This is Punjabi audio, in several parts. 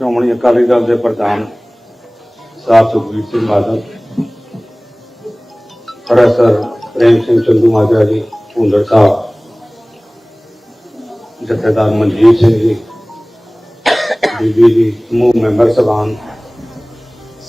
ਸ਼੍ਰੋਮਣੀ ਅਕਾਲੀ ਦਲ ਦੇ ਪ੍ਰਧਾਨ ਸਾਹਿਬ ਸੁਖਬੀਰ ਸਿੰਘ ਬਾਦਲ, ਪ੍ਰੋਫੈਸਰ ਪ੍ਰੇਮ ਸਿੰਘ ਚੰਦੂ ਮਾਜਰਾ ਜੀ, ਭੁੰਦਰ ਸਾਹਿਬ, ਜਥੇਦਾਰ ਮਨਜੀਤ ਸਿੰਘ ਜੀ ਬੀਬੀ ਜੀ, ਸਮੂਹ ਮੈਂਬਰ ਸਭਾਨ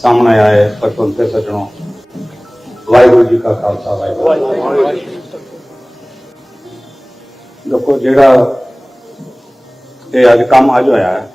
ਸਾਹਮਣੇ ਆਏ ਪਤਵੰਤੇ ਸੱਜਣੋਂ। ਵਾਹਿਗੁਰੂ ਜੀ ਕਾ ਖਾਲਸਾ, ਵਾਹਿਗੁਰੂ ਦੇਖੋ ਜਿਹੜਾ ਇਹ ਅੱਜ ਕੰਮ ਅੱਜ ਹੋਇਆ ਹੈ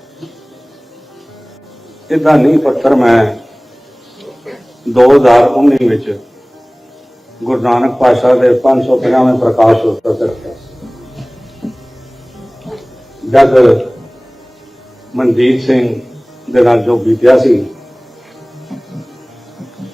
ਇਹਦਾ ਨਹੀਂ ਪੱਤਰ ਮੈਂ 2019 ਵਿੱਚ ਗੁਰੂ ਨਾਨਕ ਪਾਤਸ਼ਾਹ ਦੇ 550ਵੇਂ ਪ੍ਰਕਾਸ਼ ਉਤਸਵ ਤੇ ਰੱਖਿਆ ਸੀ। ਜਦ ਮਨਜੀਤ ਸਿੰਘ ਦੇ ਨਾਲ ਜੋ ਬੀਤਿਆ ਸੀ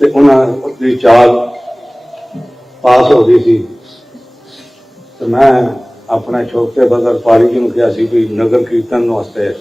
ਤੇ ਉਹਨਾਂ ਦੀ ਚਾਲ ਪਾਸ ਹੋ ਗਈ ਸੀ ਤੇ ਮੈਂ ਆਪਣੇ ਛੋਟੇ ਬਦਰ ਪਾਲੀ ਜੀ ਨੂੰ ਕਿਹਾ ਸੀ ਵੀ ਨਗਰ ਕੀਰਤਨ ਵਾਸਤੇ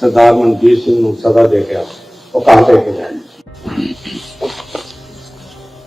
ਸਰਦਾਰ ਮਨਜੀਤ ਸਿੰਘ ਨੂੰ ਸਦਾ ਦੇ ਕੇ ਉਹ ਕਾਂ ਦੇ ਕੇ ਜਾਏ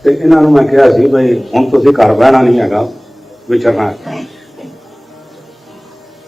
ਤੇ ਇਹਨਾਂ ਨੂੰ ਮੈਂ ਕਿਹਾ ਸੀ ਬਈ, ਹੁਣ ਤੁਸੀਂ ਘਰ ਬਹਿਣਾ ਨਹੀਂ ਹੈਗਾ, ਵਿਚਰਨਾ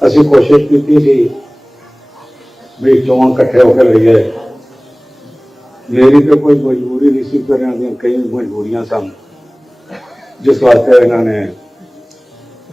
ਅਸੀਂ ਕੋਸ਼ਿਸ਼ ਕੀਤੀ ਸੀ ਵੀ ਚੋਣ ਇਕੱਠੇ ਹੋ ਕੇ ਲਈਏ। ਮੇਰੀ ਤੇ ਕੋਈ ਮਜਬੂਰੀ ਨਹੀਂ ਸੀ ਕਰਿਆ ਦੀਆਂ ਕਈ ਮਜਬੂਰੀਆਂ ਸਨ। ਜਿਸ ਵਾਸਤੇ ਇਹਨਾਂ ਨੇ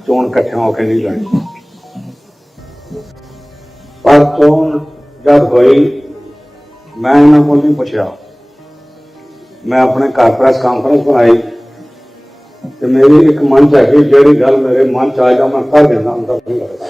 ਚੋਣ ਇਕੱਠੇ ਹੋ ਕੇ ਨਹੀਂ ਲੜੀ। ਪਰ ਚੋਣ ਜਦ ਹੋਈ, ਮੈਂ ਇਹਨਾਂ ਕੋਲ ਨਹੀਂ ਪੁੱਛਿਆ। ਮੈਂ ਆਪਣੇ ਘਰ ਪ੍ਰੈਸ ਕਾਨਫਰੰਸ ਬਣਾਈ ਤੇ ਮੇਰੀ ਇੱਕ ਮਨ ਚ ਹੈਗੀ, ਜਿਹੜੀ ਗੱਲ ਮੇਰੇ ਮਨ ਚ ਆ ਜਾ ਮੈਂ ਕਰ ਦਿੰਦਾ ਹੁੰਦਾ ਨਹੀਂ ਲੱਗਦਾ।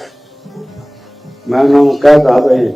ਮੈਂ ਉਹਨਾਂ ਨੂੰ ਕਹਿਤਾ, ਬਈ,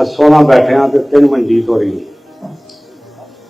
ਅੱਜ ਸੋਨਾ ਬੈਠੇ ਆ ਤੇ ਤਿੰਨ ਮਨਜੀਤ ਹੋ ਰਹੀ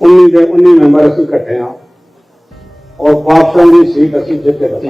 19 ਦੇ 19 ਮੈਂਬਰ ਅਸੀਂ ਇਕੱਠੇ ਆ। ਔਰ ਪਾਕਿਸਤਾਨ ਦੀ ਸੀਟ ਅਸੀਂ ਜਿੱਤੇ ਕੋਈ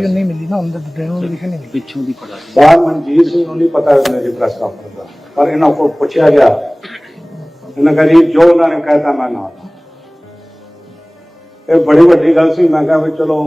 ਨਹੀਂ ਮਿਲੀ ਨਾ ਅੰਦਰ ਨੂੰ ਲਿਖੇ ਨਹੀਂ ਪਿੱਛੋਂ ਦੀ ਪੜਾ ਬਾਹਰ ਮਨਜੀਤ ਸਿੰਘ ਨੂੰ ਨਹੀਂ ਪਤਾ ਮੇਰੀ ਪ੍ਰੈਸ ਕਾਨਫਰੰਸ ਦਾ। ਪਰ ਇਹਨਾਂ ਕੋਲ ਪੁੱਛਿਆ ਗਿਆ। ਇਹਨਾਂ ਕਹਿੰਦਾ ਜੀ ਜੋ ਉਹਨਾਂ ਨੇ ਕਹਿਤਾ ਮੈਂ ਹਾਂ। ਇਹ ਬੜੀ ਵੱਡੀ ਗੱਲ ਸੀ। ਮੈਂ ਕਿਹਾ ਵੀ ਚਲੋ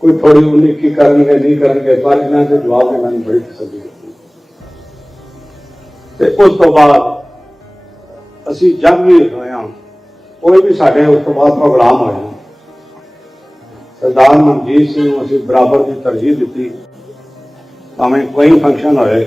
ਕੋਈ ਥੋੜੀ ਉਨੀ ਕੀ ਕਰਨਗੇ ਨਹੀਂ ਕਰਨਗੇ ਪਰ ਇਹਨਾਂ ਦੇ ਜਵਾਬ ਨੇ ਮੈਨੂੰ ਬੜੀ ਤਸੱਲੀ ਦਿੱਤੀ। ਤੇ ਉਸ ਤੋਂ ਬਾਅਦ ਅਸੀਂ ਜਦ ਵੀ ਹੋਇਆ ਕੋਈ ਵੀ ਸਾਡੇ ਉਸ ਤੋਂ ਬਾਅਦ ਪ੍ਰੋਗਰਾਮ ਹੋਇਆ ਸਰਦਾਰ ਮਨਜੀਤ ਸਿੰਘ ਨੂੰ ਅਸੀਂ ਬਰਾਬਰ ਦੀ ਤਰਜੀਹ ਦਿੱਤੀ। ਭਾਵੇਂ ਕੋਈ ਫੰਕਸ਼ਨ ਹੋਏ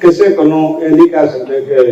ਕਿਸੇ ਕੋਲੋਂ ਇਹ ਨਹੀਂ ਕਹਿ ਸਕਦੇ ਕਿ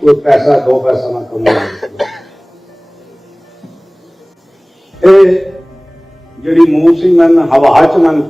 ਕੋਈ ਪੈਸਾ, ਦੋ ਪੈਸਾ ਨਾ ਕਮਾਉਣਾ ਇਹ ਜਿਹੜੀ ਮੂੰਹ ਸੀ ਮਨ ਹਵਾ ਚ ਮਨ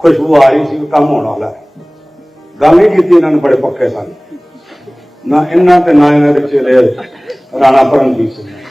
ਖੁਸ਼ਬੂ ਆ ਰਹੀ ਸੀ, ਉਹ ਕੰਮ ਹੋਣ ਵਾਲਾ ਗੱਲ ਨਹੀਂ ਕੀਤੀ ਇਹਨਾਂ ਨੇ, ਬੜੇ ਪੱਕੇ ਸਨ। ਨਾ ਇਹਨਾਂ ਤੇ ਨਾ ਇਹਨਾਂ ਦੇ ਚੇਲੇ ਰਾਣਾ ਪਰਮਜੀਤ ਸਿੰਘ ਨੇ।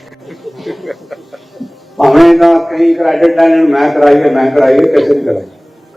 ਭਾਵੇਂ ਇਹਦਾ ਕਈ ਕ੍ਰੈਡਿਟ ਇਹਨਾਂ ਮੈਂ ਕਰਾਈ ਮੈਂ ਕਰਾਈ ਕਿਸੇ ਨੇ ਕਰਾਈ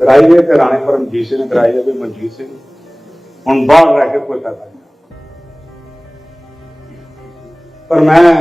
ਕਰਾਈਏ ਤੇ ਰਾਣੇ ਪਰਮਜੀਤ ਸਿੰਘ ਨੇ ਕਰਾਈ ਹੈ ਵੀ ਮਨਜੀਤ ਸਿੰਘ ਹੁਣ ਬਾਹਰ ਰਹਿ ਕੇ ਕੋਈ ਫਾਇਦਾ ਨਹੀਂ। ਪਰ ਮੈਂ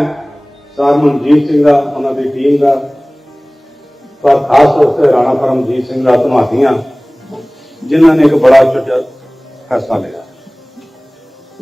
ਸਰ ਮਨਜੀਤ ਸਿੰਘ ਦਾ, ਉਹਨਾਂ ਦੀ ਟੀਮ ਦਾ, ਪਰ ਖਾਸ ਤੌਰ ਤੇ ਰਾਣਾ ਪਰਮਜੀਤ ਸਿੰਘ ਦਾ ਧੰਨਵਾਦੀਆਂ ਜਿਨ੍ਹਾਂ ਨੇ ਇੱਕ ਬੜਾ ਚੁੱਟਾ ਫੈਸਲਾ ਲਿਆ।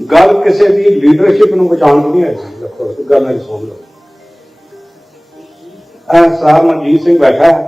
ਗੱਲ ਕਿਸੇ ਦੀ ਲੀਡਰਸ਼ਿਪ ਨੂੰ ਬਚਾਉਣ ਦੀ ਨਹੀਂ ਹੈ ਜੀ ਗੱਲ ਮੇਰੀ ਸੁਣ ਲਓ ਇਹ ਸਰ ਮਨਜੀਤ ਸਿੰਘ ਬੈਠਾ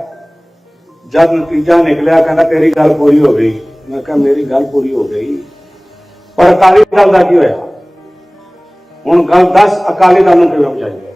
ਜਦ ਨਤੀਜਾ ਨਿਕਲਿਆ, ਕਹਿੰਦਾ, ਤੇਰੀ ਗੱਲ ਪੂਰੀ ਹੋ ਗਈ। ਮੈਂ ਕਿਹਾ, ਮੇਰੀ ਗੱਲ ਪੂਰੀ ਹੋ ਗਈ? ਪਰ ਅਕਾਲੀ ਦਲ ਦਾ ਕੀ ਹੋਇਆ? ਹੁਣ ਗੱਲ ਦੱਸ, ਅਕਾਲੀ ਦਲ ਨੂੰ ਕਿਵੇਂ ਬਚਾਈਏ?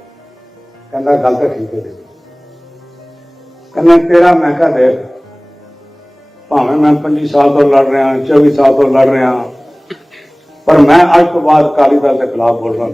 ਕਹਿੰਦਾ, ਗੱਲ ਤਾਂ ਠੀਕ ਹੈ ਤੇਰੀ। ਕਹਿੰਦਾ, ਤੇਰਾ ਮੈਂ ਕਿਹਾ ਦੇਖ, ਭਾਵੇਂ ਮੈਂ 25 ਸਾਲ ਤੋਂ ਲੜ ਰਿਹਾ 24 ਸਾਲ ਤੋਂ ਲੜ ਰਿਹਾ ਪਰ ਮੈਂ ਅੱਜ ਤੋਂ ਬਾਅਦ ਅਕਾਲੀ ਦਲ ਦੇ ਖਿਲਾਫ ਬੋਲਣਾ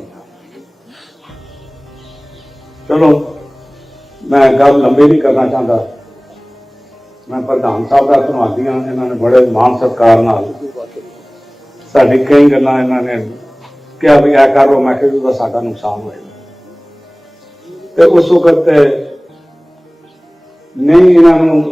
ਚਲੋ, ਮੈਂ ਗੱਲ ਲੰਬੀ ਨਹੀਂ ਕਰਨਾ ਚਾਹੁੰਦਾ। ਮੈਂ ਪ੍ਰਧਾਨ ਸਾਹਿਬ ਦਾ ਧੰਨਵਾਦੀ ਹਾਂ, ਇਹਨਾਂ ਨੇ ਬੜੇ ਮਾਣ ਸਤਿਕਾਰ ਨਾਲ ਸਾਡੀ ਕਈ ਗੱਲਾਂ ਇਹਨਾਂ ਨੇ ਕਿਹਾ ਵੀ ਐ ਕਰੋ ਮੈਂ ਕਿਹਾ ਵੀ ਉਹਦਾ ਸਾਡਾ ਨੁਕਸਾਨ ਹੋਏਗਾ ਤੇ ਉਸ ਵਕਤ ਨਹੀਂ ਇਹਨਾਂ ਨੂੰ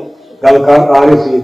ਗੱਲ ਕਰ ਆ ਰਹੀ ਸੀ,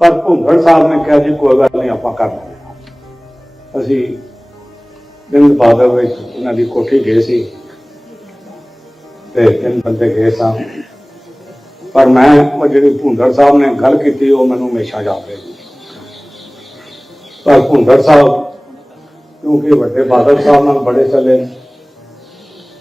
ਪਰ ਭੁੰਗੜ ਸਾਹਿਬ ਨੇ ਕਿਹਾ ਜੀ, ਕੋਈ ਗੱਲ ਨਹੀਂ, ਆਪਾਂ ਕਰ ਲੈਂਦੇ ਅਸੀਂ ਦਿਨ ਬਾਦਰ ਵਿੱਚ ਉਹਨਾਂ ਦੀ ਕੋਠੀ ਗਏ ਸੀ ਤੇ ਤਿੰਨ ਬੰਦੇ ਗਏ ਸਾਂ। ਪਰ ਮੈਂ ਉਹ ਜਿਹੜੀ ਭੁੰਡਰ ਸਾਹਿਬ ਨੇ ਗੱਲ ਕੀਤੀ ਉਹ ਮੈਨੂੰ ਹਮੇਸ਼ਾ ਯਾਦ ਰਹੇਗੀ ਪਰ ਭੁੰਡਰ ਸਾਹਿਬ ਕਿਉਂਕਿ ਵੱਡੇ ਬਾਦਲ ਸਾਹਿਬ ਨਾਲ ਬੜੇ ਚੱਲੇ ਨੇ,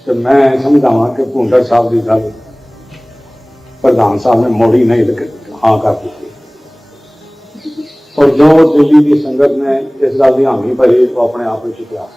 ਤੇ ਮੈਂ ਸਮਝਾਵਾਂ ਕਿ ਭੁੰਡਰ ਸਾਹਿਬ ਦੀ ਗੱਲ ਪ੍ਰਧਾਨ ਸਾਹਿਬ ਨੇ ਮੋੜੀ ਨਹੀਂ ਹਾਂ ਕਰ ਦਿੱਤੀ। ਔਰ ਜੋ ਦਿੱਲੀ ਦੀ ਸੰਗਤ ਨੇ ਇਸ ਗੱਲ ਦੀ ਹਾਮੀ ਭਰੀ, ਉਹ ਆਪਣੇ ਆਪ ਵਿੱਚ ਇਤਿਹਾਸ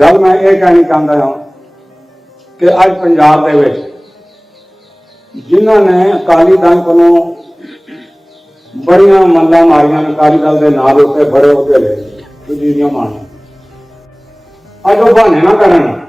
ਗੱਲ ਮੈਂ ਇਹ ਕਹਿਣੀ ਚਾਹੁੰਦਾ ਹਾਂ ਕਿ ਅੱਜ ਪੰਜਾਬ ਦੇ ਵਿੱਚ ਜਿਨ੍ਹਾਂ ਨੇ ਅਕਾਲੀ ਦਲ ਕੋਲੋਂ ਬੜੀਆਂ ਮੱਲਾਂ ਮਾਰੀਆਂ ਅਕਾਲੀ ਦਲ ਦੇ ਨਾਂ ਦੇ ਉੱਤੇ ਬੜੇ ਉਹਦੇ ਲੈ ਦੂਜੀ ਦੀਆਂ ਮਾਰੀਆਂ। ਅੱਜ ਉਹ ਬਹਾਨੇ ਨਾ ਕਰਨ।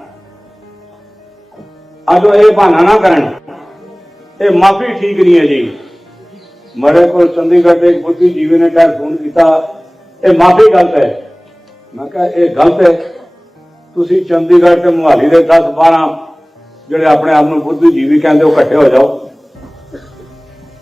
ਅੱਜ ਉਹ ਇਹ ਬਹਾਨਾ ਨਾ ਕਰਨ। ਇਹ ਮਾਫੀ ਠੀਕ ਨਹੀਂ ਹੈ ਜੀ। ਮਰੇ ਕੋਲ ਚੰਡੀਗੜ੍ਹ ਦੇ ਬੁੱਧੀ ਬੁੱਧੀਜੀਵੀ ਨੇ ਕਹਿ ਫੋਨ ਕੀਤਾ, ਇਹ ਮਾਫੀ ਗਲਤ ਹੈ। ਮੈਂ ਕਿਹਾ, ਇਹ ਗਲਤ ਹੈ। ਤੁਸੀਂ ਚੰਡੀਗੜ੍ਹ ਤੇ ਮੁਹਾਲੀ ਦੇ 10 12 ਜਿਹੜੇ ਆਪਣੇ ਆਪ ਨੂੰ ਬੁੱਧੀਜੀਵੀ ਕਹਿੰਦੇ, ਉਹ ਇਕੱਠੇ ਹੋ ਜਾਓ।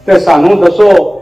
ਤੇ ਸਾਨੂੰ ਦੱਸੋ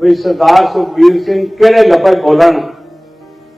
ਵੀ ਸਰਦਾਰ ਸੁਖਬੀਰ ਸਿੰਘ ਕਿਹੜੇ ਲਫ਼ਜ਼ ਬੋਲਣ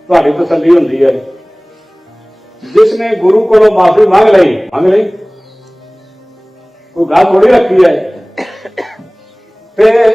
ਤੁਹਾਡੀ ਤਸੱਲੀ ਹੁੰਦੀ ਹੈ? ਜਿਸ ਨੇ ਗੁਰੂ ਕੋਲੋਂ ਮਾਫੀ ਮੰਗ ਲਈ। ਮੰਗ ਲਈ? ਕੋਈ ਗੱਲ ਥੋੜੀ ਰੱਖੀ ਹੈ? ਤੇ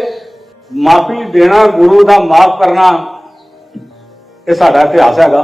ਮਾਫੀ ਦੇਣਾ ਗੁਰੂ ਦਾ ਮਾਫ ਕਰਨਾ ਇਹ ਸਾਡਾ ਇਤਿਹਾਸ ਹੈਗਾ।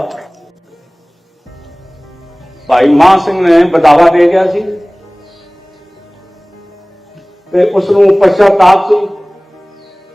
ਭਾਈ ਮਾਨ ਸਿੰਘ ਨੇ ਬਦਾਵਾ ਦੇ ਗਿਆ ਸੀ ਤੇ ਉਸ ਨੂੰ ਪਛਤਾਪ ਸੀ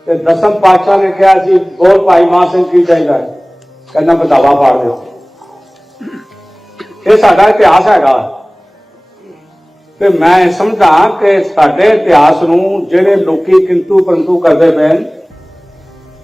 ਤੇ ਦਸਮ ਪਾਤਸ਼ਾਹ ਨੇ ਕਿਹਾ ਸੀ, ਬੋਲ ਭਾਈ ਮਾਨ ਸਿੰਘ ਕੀ ਚਾਹੀਦਾ ਕਹਿੰਦਾ, ਬਦਾਵਾ ਪਾੜ ਦਿਓ। ਇਹ ਸਾਡਾ ਇਤਿਹਾਸ ਹੈਗਾ। ਤੇ ਮੈਂ ਸਮਝਦਾ ਕਿ ਸਾਡੇ ਇਤਿਹਾਸ ਨੂੰ ਜਿਹੜੇ ਲੋਕੀ ਕਿੰਤੂ ਪਰੰਤੂ ਕਰਦੇ ਪਏ ਨੇ,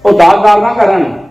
ਉਹ ਦਾਗਦਾਰ ਨਾ ਕਰਨ।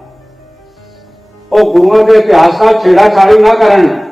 ਉਹ ਗੁਰੂਆਂ ਦੇ ਇਤਿਹਾਸ ਨਾਲ ਛੇੜਾ ਛਾੜੀ ਨਾ ਕਰਨ।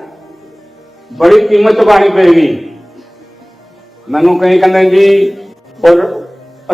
ਬੜੀ ਕੀਮਤ ਚੁਕਾਣੀ ਪਏਗੀ। ਮੈਨੂੰ ਕਈ ਕਹਿੰਦੇ ਜੀ ਔਰ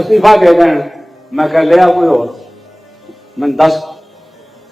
ਅਸਤੀਫਾ ਦੇ ਦੇਣ ਮੈਂ ਕਿਹਾ ਲਿਆ ਕੋਈ ਹੋਰ? ਮੈਨੂੰ ਦੱਸ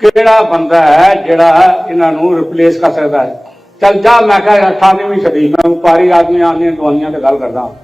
ਕਿਹੜਾ ਬੰਦਾ ਹੈ ਜਿਹੜਾ ਇਹਨਾਂ ਨੂੰ ਰਿਪਲੇਸ ਕਰ ਸਕਦਾ ਹੈ? ਚਲ ਜਾ, ਮੈਂ ਕਿਹਾ ਸਾਨੂੰ ਵੀ ਛੱਡੀ, ਮੈਂ ਵਪਾਰੀ ਆਦਮੀ ਆਦਮੀ ਦਵਾਈਆਂ ਤੇ ਗੱਲ ਕਰਦਾ।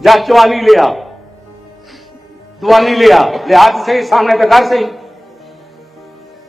ਜਾ ਚਵਾਨੀ ਲਿਆ। ਦਵਾਨੀ ਲਿਆ। ਲਿਆ ਤੇ ਸਹੀ, ਸਾਹਮਣੇ ਤੇ ਕਰ ਸਹੀ।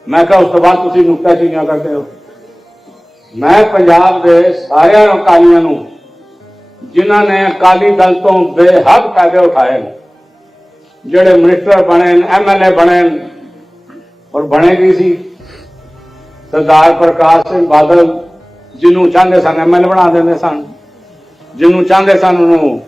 ਮੈਂ ਕਿਹਾ ਉਸ ਤੋਂ ਬਾਅਦ ਤੁਸੀਂ ਨੁਕਤਾਚੀਨੀਆਂ ਕਰਦੇ ਹੋ। ਮੈਂ ਪੰਜਾਬ ਦੇ ਸਾਰਿਆਂ ਅਕਾਲੀਆਂ ਨੂੰ, ਜਿਨ੍ਹਾਂ ਨੇ ਅਕਾਲੀ ਦਲ ਤੋਂ ਬੇਹੱਦ ਫਾਇਦੇ ਉਠਾਏ ਨੇ, ਜਿਹੜੇ ਮਿਨਿਸਟਰ ਬਣੇ ਨੇ ਐਮਐਲਏ ਬਣੇ ਔਰ ਬਣੇ ਕੀ ਸੀ। ਸਰਦਾਰ ਪ੍ਰਕਾਸ਼ ਸਿੰਘ ਬਾਦਲ ਜਿਹਨੂੰ ਚਾਹੁੰਦੇ ਸਨ ਐਮਐਲਏ ਬਣਾ ਦਿੰਦੇ ਸਨ। ਜਿਹਨੂੰ ਚਾਹੁੰਦੇ ਸਨ, ਉਹਨੂੰ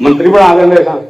ਮੰਤਰੀ ਬਣਾ ਦਿੰਦੇ ਸਨ।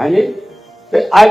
ਹਾਂਜੀ? ਤੇ ਅੱਜ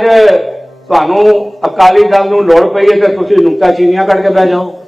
ਤੁਹਾਨੂੰ ਅਕਾਲੀ ਦਲ ਨੂੰ ਲੋੜ ਪਈ ਹੈ ਤੇ ਤੁਸੀਂ ਨੁਕਤਾਚੀਨੀਆਂ ਕੱਢ ਕੇ ਬਹਿ ਜਾਓ।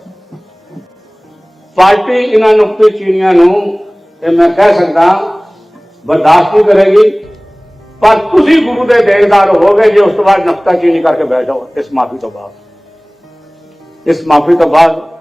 ਪਾਰਟੀ ਇਹਨਾਂ ਨੁਕਤਾਚੀਨੀਆਂ ਨੂੰ ਇਹ ਮੈਂ ਕਹਿ ਸਕਦਾ, ਬਰਦਾਸ਼ਤ ਨਹੀਂ ਕਰੇਗੀ। ਪਰ ਤੁਸੀਂ ਗੁਰੂ ਦੇ ਦੇਣਦਾਰ ਹੋਗੇ ਜੇ ਉਸ ਤੋਂ ਬਾਅਦ ਨੁਕਤਾਚੀਨੀ ਕਰਕੇ ਬਹਿ ਜਾਓ, ਇਸ ਮਾਫੀ ਤੋਂ ਬਾਅਦ। ਇਸ ਮਾਫੀ ਤੋਂ ਬਾਅਦ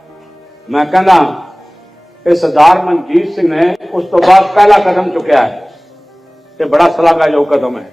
ਮੈਂ ਕਹਿੰਦਾ ਕਿ ਸਰਦਾਰ ਮਨਜੀਤ ਸਿੰਘ ਨੇ ਉਸ ਤੋਂ ਬਾਅਦ ਪਹਿਲਾ ਕਦਮ ਚੁੱਕਿਆ ਹੈ ਇਹ ਬੜਾ ਸ਼ਲਾਘਾਯੋਗ ਕਦਮ ਹੈ।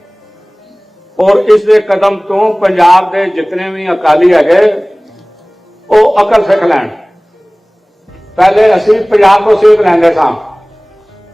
ਔਰ ਇਸ ਦੇ ਕਦਮ ਤੋਂ ਪੰਜਾਬ ਦੇ ਜਿਤਨੇ ਵੀ ਅਕਾਲੀ ਹੈਗੇ, ਉਹ ਅਕਲ ਸਿੱਖ ਲੈਣ। ਪਹਿਲੇ ਅਸੀਂ ਪੰਜਾਬ ਤੋਂ ਸੇਧ ਲੈਂਦੇ ਸਾਂ।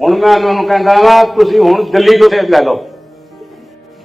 ਹੁਣ ਮੈਂ ਉਹਨਾਂ ਨੂੰ ਕਹਿੰਦਾ ਵਾ, ਤੁਸੀਂ ਹੁਣ ਦਿੱਲੀ ਤੋਂ ਸੇਧ ਲੈ ਲਓ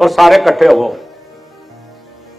ਔਰ ਸਾਰੇ ਇਕੱਠੇ ਹੋਵੋ।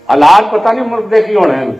ਹਾਲਾਤ ਪਤਾ ਨਹੀਂ ਮੁਲਕ ਦੇ ਕੀ ਹੋਣੇ ਨੇ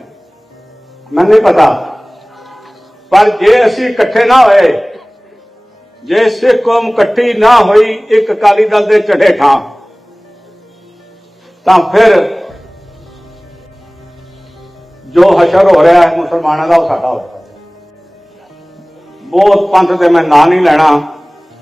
ਮੈਨੂੰ ਨਹੀਂ ਪਤਾ। ਪਰ ਜੇ ਅਸੀਂ ਇਕੱਠੇ ਨਾ ਹੋਏ, ਜੇ ਸਿੱਖ ਕੌਮ ਇਕੱਠੀ ਨਾ ਹੋਈ ਇੱਕ ਅਕਾਲੀ ਦਲ ਦੇ ਝੰਡੇ ਠਾਂ ਤਾਂ ਫਿਰ ਜੋ ਹਸ਼ਰ ਹੋ ਰਿਹਾ ਹੈ, ਮੁਸਲਮਾਨਾਂ ਦਾ ਉਹ ਸਾਡਾ ਹੋ ਰਿਹਾ ਬਹੁਤ ਪੰਥ ਤੇ ਮੈਂ ਨਾਂ ਨਹੀਂ ਲੈਣਾ।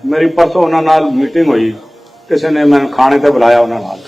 ਮੇਰੀ ਪਰਸੋਂ ਉਹਨਾਂ ਨਾਲ ਮੀਟਿੰਗ ਹੋਈ। ਕਿਸੇ ਨੇ ਮੈਨੂੰ ਖਾਣੇ ਤੇ ਬੁਲਾਇਆ ਉਹਨਾਂ ਨਾਲ।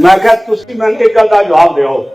ਮੈਂ ਕਿਹਾ, ਤੁਸੀਂ ਮੈਨੂੰ ਇੱਕ ਗੱਲ ਦਾ ਜਵਾਬ ਦਿਓ।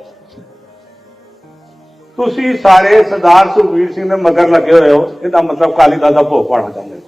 ਤੁਸੀਂ ਸਾਰੇ ਸਰਦਾਰ ਸੁਖਬੀਰ ਸਿੰਘ ਦੇ ਮਗਰ ਲੱਗੇ ਹੋਏ ਹੋ, ਇਹਦਾ ਮਤਲਬ ਕਾਲੀ ਦਲ ਦਾ ਭੋਗ ਪਾਉਣਾ ਚਾਹੁੰਦੇ ਹੋ।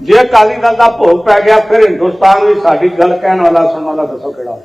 ਜੇ ਅਕਾਲੀ ਦਲ ਦਾ ਭੋਗ ਪੈ ਗਿਆ, ਫਿਰ ਹਿੰਦੁਸਤਾਨ ਵਿੱਚ ਸਾਡੀ ਗੱਲ ਕਹਿਣ ਵਾਲਾ, ਸੁਣਨ ਵਾਲਾ ਦੱਸੋ ਕਿਹੜਾ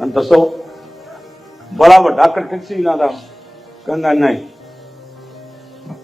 ਮੈਨੂੰ ਦੱਸੋ। ਬੜਾ ਵੱਡਾ ਕ੍ਰਿਟਿਕ ਸੀ ਇਹਨਾਂ ਦਾ। ਕਹਿੰਦਾ ਨਹੀਂ।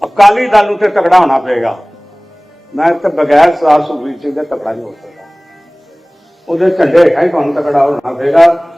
ਅਕਾਲੀ ਦਲ ਨੂੰ ਤੇ ਤਕੜਾ ਹੋਣਾ ਪਏਗਾ। ਮੈਂ ਤੇ ਬਗੈਰ ਸਰਦਾਰ ਸੁਖਬੀਰ ਸਿੰਘ ਦੇ ਤਕੜਾ ਨਹੀਂ ਹੋ ਸਕਦਾ। ਉਹਦੇ ਝੰਡੇ ਹੇਠਾਂ ਹੀ ਤੁਹਾਨੂੰ ਤਕੜਾ ਹੋਣਾ ਪਏਗਾ।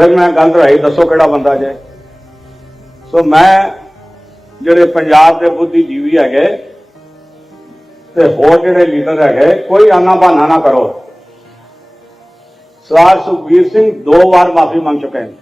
ਫਿਰ ਮੈਂ ਗੱਲ ਰਹੀ ਦੱਸੋ ਕਿਹੜਾ ਬੰਦਾ ਜੇ? ਸੋ ਮੈਂ ਜਿਹੜੇ ਪੰਜਾਬ ਦੇ ਬੁੱਧੀਜੀਵੀ ਹੈਗੇ ਤੇ ਹੋਰ ਜਿਹੜੇ ਲੀਡਰ ਹੈਗੇ, ਕੋਈ ਆਨਾ ਬਹਾਨਾ ਨਾ ਕਰੋ। ਸਰਦਾਰ ਸੁਖਬੀਰ ਸਿੰਘ ਦੋ ਵਾਰ ਮਾਫੀ ਮੰਗ ਚੁੱਕੇ ਨੇ।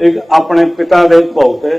ਇੱਕ ਆਪਣੇ ਪਿਤਾ ਦੇ ਭੋਗ ਤੇ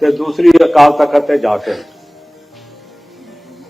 ਤੇ ਦੂਸਰੀ ਅਕਾਲ ਤਖਤ ਤੇ ਜਾ ਕੇ।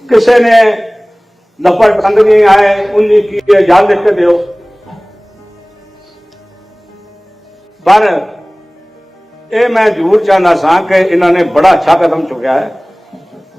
ਕਿਸੇ ਨੇ ਨਫਰ ਪਸੰਦ ਨਹੀਂ ਆਏ 19 ਕੀ ਹੈ ਯਾਦ ਲਿਖ ਕੇ ਦਿਓ। ਪਰ ਇਹ ਮੈਂ ਜ਼ਰੂਰ ਚਾਹੁੰਦਾ ਸਾਂ ਕਿ ਇਹਨਾਂ ਨੇ ਬੜਾ ਅੱਛਾ ਕਦਮ ਚੁੱਕਿਆ ਹੈ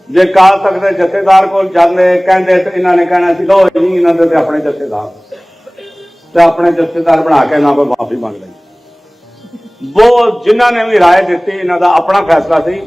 ਜੇ ਕਾਲ ਤੱਕ ਦੇ ਜਥੇਦਾਰ ਕੋਲ ਜਾਂਦੇ ਕਹਿੰਦੇ ਤੇ ਇਹਨਾਂ ਨੇ ਕਹਿਣਾ ਸੀ ਲੋ ਜੀ ਇਹਨਾਂ ਦੇ ਤੇ ਆਪਣੇ ਜਥੇਦਾਰ ਤੇ ਆਪਣੇ ਜਥੇਦਾਰ ਬਣਾ ਕੇ ਇਹਨਾਂ ਕੋਲ ਮਾਫੀ ਮੰਗ ਲਈ ਉਹ ਜਿਨ੍ਹਾਂ ਨੇ ਵੀ رائے ਦਿੱਤੀ ਇਹਨਾਂ ਦਾ ਆਪਣਾ ਫੈਸਲਾ ਸੀ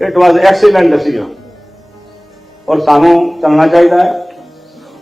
ਇਟ ਵਾਸ ਐਕਸੀਲੈਂਟ ਡਿਸੀਜਨ ਔਰ ਸਾਨੂੰ ਚੱਲਣਾ ਚਾਹੀਦਾ ਹੈ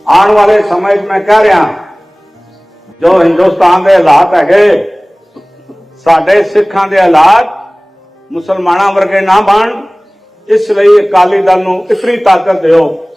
ਆਉਣ ਵਾਲੇ ਸਮੇਂ 'ਚ ਮੈਂ ਕਹਿ ਰਿਹਾ ਜੋ ਹਿੰਦੁਸਤਾਨ ਦੇ ਹਾਲਾਤ ਹੈਗੇ ਸਾਡੇ ਸਿੱਖਾਂ ਦੇ ਹਾਲਾਤ ਮੁਸਲਮਾਨਾਂ ਵਰਗੇ ਨਾ ਬਣ। ਇਸ ਲਈ ਅਕਾਲੀ ਦਲ ਨੂੰ ਇਤਨੀ ਤਾਕਤ ਦਿਓ।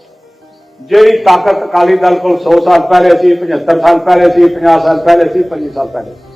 ਜਿਹੜੀ ਤਾਕਤ ਅਕਾਲੀ ਦਲ ਕੋਲ 100 ਸਾਲ ਪਹਿਲੇ ਸੀ 75 ਸਾਲ ਪਹਿਲੇ ਸੀ 50 ਸਾਲ ਪਹਿਲੇ ਸੀ 25 ਸਾਲ ਪਹਿਲੇ ਸੀ।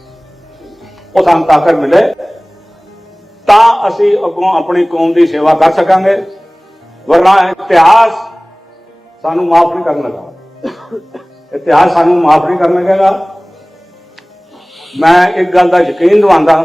ਉਹ ਸਾਨੂੰ ਤਾਕਤ ਮਿਲੇ। ਤਾਂ ਅਸੀਂ ਅੱਗੋਂ ਆਪਣੀ ਕੌਮ ਦੀ ਸੇਵਾ ਕਰ ਸਕਾਂਗੇ। ਵਰਨਾ ਇਤਿਹਾਸ ਸਾਨੂੰ ਮਾਫ ਨਹੀਂ ਕਰਨ ਲੱਗਾ। ਇਤਿਹਾਸ ਸਾਨੂੰ ਮਾਫ ਨਹੀਂ ਕਰਨ ਲੱਗੇਗਾ ਮੈਂ ਇੱਕ ਗੱਲ ਦਾ ਯਕੀਨ ਦਿਵਾਉਂਦਾ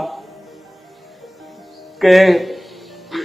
ਕਿ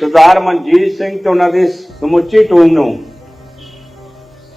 ਸਰਦਾਰ ਮਨਜੀਤ ਸਿੰਘ ਤੇ ਉਹਨਾਂ ਦੀ ਸਮੁੱਚੀ ਟੀਮ ਨੂੰ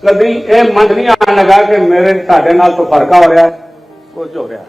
ਕਦੀ ਇਹ ਮੰਨ ਨਹੀਂ ਆਉਣ ਲੱਗਾ ਕਿ ਮੇਰੇ ਤੁਹਾਡੇ ਨਾਲ ਤੋਂ ਫਰਕਾ ਹੋ ਰਿਹਾ ਹੈ। ਕੁਝ ਹੋ ਰਿਹਾ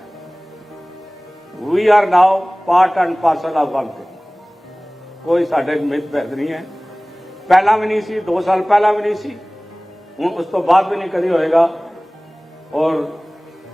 we are now part and parcel of one ਕੋਈ ਸਾਡੇ ਮਿੱਤ ਭੇਦ ਨਹੀਂ ਹੈ। ਪਹਿਲਾਂ ਵੀ ਨਹੀਂ ਸੀ 2 ਸਾਲ ਪਹਿਲਾਂ ਵੀ ਨਹੀਂ ਸੀ। ਹੁਣ ਉਸ ਤੋਂ ਬਾਅਦ ਵੀ ਨਹੀਂ ਕਦੀ ਹੋਏਗਾ। ਔਰ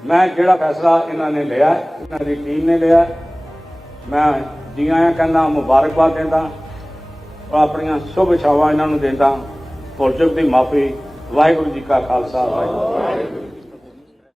ਮੈਂ ਜਿਹੜਾ ਫੈਸਲਾ ਇਹਨਾਂ ਨੇ ਲਿਆ, ਇਹਨਾਂ ਦੀ ਟੀਮ ਨੇ ਲਿਆ, ਮੈਂ ਜੀ ਆਇਆਂ ਕਹਿੰਦਾ, ਮੁਬਾਰਕਬਾਦ ਦਿੰਦਾ, ਔਰ ਆਪਣੀਆਂ ਸ਼ੁਭ ਇਛਾਵਾਂ ਇਹਨਾਂ ਨੂੰ ਦਿੰਦਾ। ਭੁੱਲ ਚੁੱਕ ਦੀ ਮਾਫੀ, ਵਾਹਿਗੁਰੂ ਜੀ ਕਾ ਖਾਲਸਾ, ਵਾਹਿਗੁਰੂ ਜੀ ਕੀ